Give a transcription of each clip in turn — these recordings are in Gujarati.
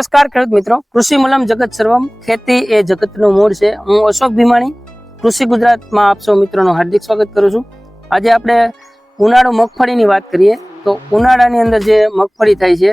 નમસ્કાર ખેડૂત મિત્રો. કૃષિ મલમ જગત સર્વમ, ખેતી એ જગતનું મૂળ છે. હું અશોક ભીમાણી, કૃષિ ગુજરાતમાં આપ સૌ મિત્રોનું હાર્દિક સ્વાગત કરું છું. આજે આપણે ઉનાળુ મગફળીની વાત કરીએ તો ઉનાળાની અંદર જે મગફળી થાય છે,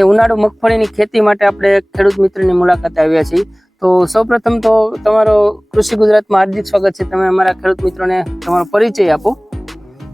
એ ઉનાળુ મગફળીની ખેતી માટે આપણે ખેડૂત મિત્રની મુલાકાતે આવ્યા છીએ. તો સૌપ્રથમ તો તમારો કૃષિ ગુજરાતમાં હાર્દિક સ્વાગત છે. તમે અમારા ખેડૂત મિત્રોને તમારો પરિચય આપો.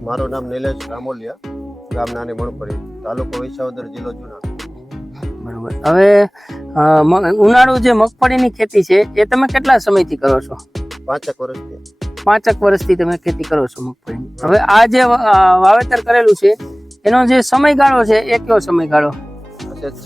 મારું નામ નિલેશ રામોલિયા ગામ નાની મણપરી તાલુકો વિસાવદર જિલ્લો જુનાગઢ. બરોબર. હવે ઉનાળુ જે મગફળીની ખેતી છે એ તમે કેટલા સમયથી કરો છો? પાંચેક વર્ષથી. પાંચેક વર્ષથી તમે ખેતી કરો છો મગફળીની. હવે આ જે વાવેતર કરેલું છે એનો જે સમયગાળો છે એ કયો સમયગાળો?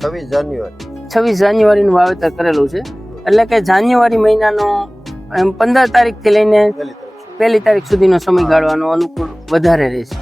છવ્વીસ જાન્યુઆરી. છવ્વીસ જાન્યુઆરીનું વાવેતર કરેલું છે. એટલે કે જાન્યુઆરી મહિનાનો એમ પંદર તારીખથી લઈને પહેલી તારીખ સુધીનો સમયગાળો આનો અનુકૂળ વધારે રહેશે.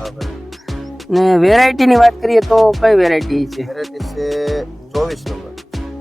ને વેરાયટીની વાત કરીએ તો કઈ વેરાયટી છે? વેરાયટી છે ચોવીસ નંબર.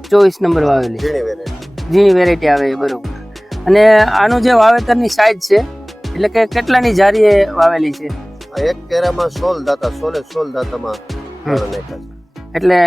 ચોવીસ નંબર વાવેલી. ઝીણી વેરાયટી ઝીણી વેરાયટી આવે બરોબર. અને આનું જે વાવેતરની સાઈઝ છે એટલે કે કેટલાની જારીએ વાવેલી છે? એક કેરામાં સોલ દાતા સોલે સોલ દાતામાં દાણા એટલે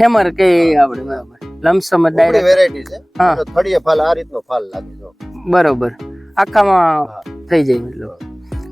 હેમર કે આપણે બરાબર. લમસમ ડાયરેક્ટ વેરાયટી છે. હા. તો ફાલ આ રીતનો ફાલ લાગે જો બરોબર. આખામાં થઈ જાય મતલબ.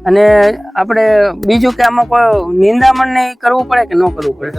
અને આપણે બીજું કે આમાં કોઈ નિંદામણ ને કરવું પડે કે ન કરવું પડે?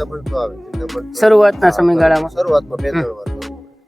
શરૂઆતના સમયગાળામાં. શરૂઆતમાં.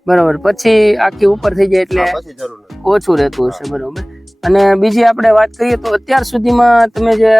બરોબર. પછી આખી ઉપર થઈ જાય એટલે પછી જરૂર ઓછું રહેતું હશે બરોબર. અને બીજી આપણે વાત કરીએ તો અત્યાર સુધીમાં તમે જે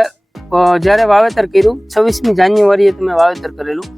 જ્યારે વાવેતર કર્યું છવ્વીસમી જાન્યુઆરીએ તમે વાવેતર કરેલું.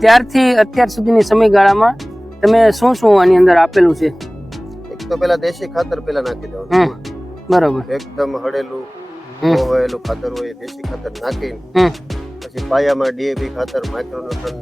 ત્યારથી અત્યાર સુધીની સમયગાળામાં તમે શું શું આની અંદર આપેલું છે? એક તો પેલા દેશી ખાતર પેલા નાખી. દેવાનું. બરોબર. એકદમ હળેલું. હોવેલું ખાતર હોય દેશી ખાતર નાખીને પછી પાયામાં ડીએપી ખાતર માઇક્રોન્યુટ્રન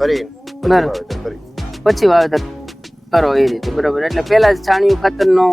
કરીને પછી વાવેતર કરી એ રીતે બરોબર. એટલે પહેલા જ છાણિયું ખાતરનો નો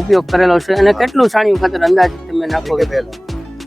ઉપયોગ કરેલો છે. અને કેટલું છાણિયું ખાતર અંદાજે તમે નાખો કે પહેલા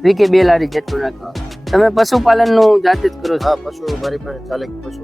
વીકે બે લારી જેટલું નાખો. તમે પશુપાલનનું જાતે જ કરો છો? હા પશુ મારી પાસે ચાલે પશુ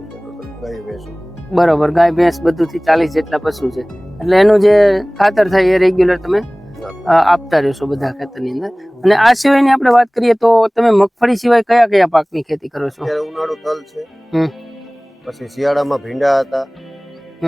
ગાય ભેંસું. બરોબર. ગાય ભેંસ બધુંથી ચાલીસ જેટલા પશુ છે. એટલે એનું જે ખાતર થાય એ રેગ્યુલર તમે આપતા રહેશો બધા ખાતરની અંદર. અને આ સિવાયની આપણે વાત કરીએ તો તમે મગફળી સિવાય કયા કયા પાકની ખેતી કરો છો? ઉનાળુ તલ છે. પછી શિયાળામાં ભીંડા હતા.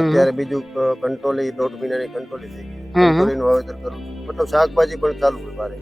અત્યારે બીજું કંટોલી દોઢ મહિનાની કંટોલી થઈ ગઈ. કંટોલીનું વાવેતર કરું છું. મતલબ શાકભાજી પણ ચાલુ હોય મારે.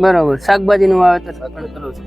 બરોબર. શાકભાજીનું વાવેતર પણ કરો છો.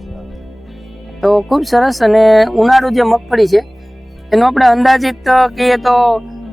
તો ખૂબ સરસ અને ઉનાળુ જે મગફળી છે એનો આપણે અંદાજિત કહીએ તો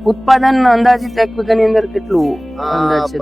ઉત્પાદન અંદાજિત એક વીઘાની અંદર કેટલું અંદાજ છે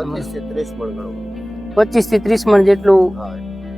પચીસથી ત્રીસ મણ જેટલું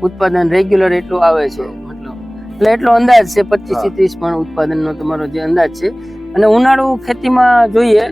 ઉત્પાદન રેગ્યુલર એટલું આવે છે. મતલબ એટલે એટલો અંદાજ છે પચીસથી ત્રીસ મણ ઉત્પાદનનો તમારો જે અંદાજ છે. અને ઉનાળુ ખેતીમાં જોઈએ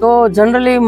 તો જનરલી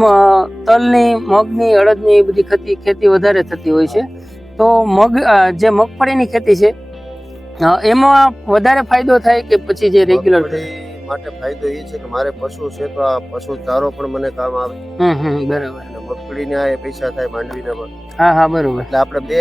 તલની મગની અડદની એ બધી ખેતી ખેતી વધારે થતી હોય છે. તો મગ જે મગફળીની ખેતી છે એમાં વધારે ફાયદો થાય કે પછી જે રેગ્યુલર માટે ફાયદો એ છે કે મારે પશુ છે તો આ પશુ ચારો પણ મને કામ આવે. બરાબર. અને મગફળીના એ પૈસા થાય માંડવીના પણ હા હા બરોબર. એટલે આપણે બે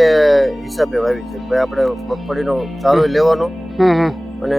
હિસાબે વાવી છે. ભાઈ આપણે મગફળીનો ચારો લેવાનો અને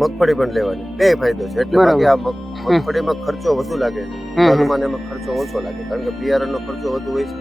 મગફળી પણ લેવાની. બે ફાયદો છે. એટલે બાકી આ મગફળીમાં ખર્ચો વધુ લાગે છે. હમ હમ, તલમાં ને એમાં ખર્ચો ઓછો લાગે કારણ કે બિયારણનો ખર્ચો વધુ હોય છે.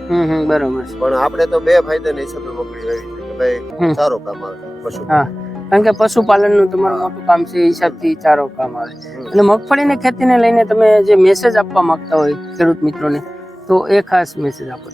બરોબર. પણ આપણે તો બે ફાયદાના હિસાબે મગફળી વાવી છે કે ભાઈ સારો કામ આવે પશુ. હા. કારણ કે પશુપાલનનું તમારું મોટું કામ છે એ હિસાબથી ચારો કામ આવે. અને મગફળીની ખેતીને લઈને તમે જે મેસેજ આપવા માંગતા હોય ખેડૂત મિત્રોને તો એ ખાસ મેસેજ આપો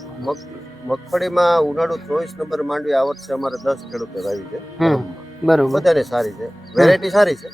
મગફળીમાં ઉનાળુ ચોવીસ નંબર માંડવી આ વર્ષે અમારે દસ ખેડૂતો વાવી છે. બરોબર. બધાને સારી છે. વેરાયટી સારી છે.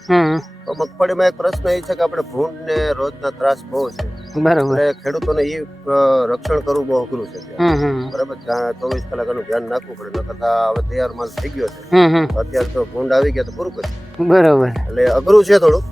તો મગફળીમાં એક પ્રશ્ન એ છે કે આપણે ભૂંડ ને રોજના ત્રાસ બહુ છે. બરોબર. ખેડૂતોને એ રક્ષણ કરવું બહુ અઘરું છે બરાબર? ચોવીસ કલાક એનું ધ્યાન રાખવું પડે નકર તો હવે તૈયાર માલ થઈ ગયો છે. અત્યારે તો ભૂંડ આવી ગયા તો પૂરું કર્યું બરોબર. એટલે અઘરું છે થોડું.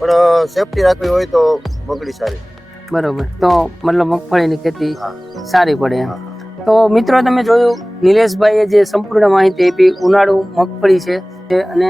પણ સેફટી રાખવી હોય તો મગડી સારી. બરોબર. તો મતલબ મગફળીની ખેતી સારી પડે એમ. તો મિત્રો તમે જોયું નિલેશભાઈએ જે સંપૂર્ણ માહિતી આપી ઉનાળુ મગફળી છે અને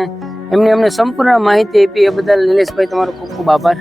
એમને અમને સંપૂર્ણ માહિતી આપી એ બદલ નિલેશભાઈ તમારો ખૂબ ખૂબ આભાર.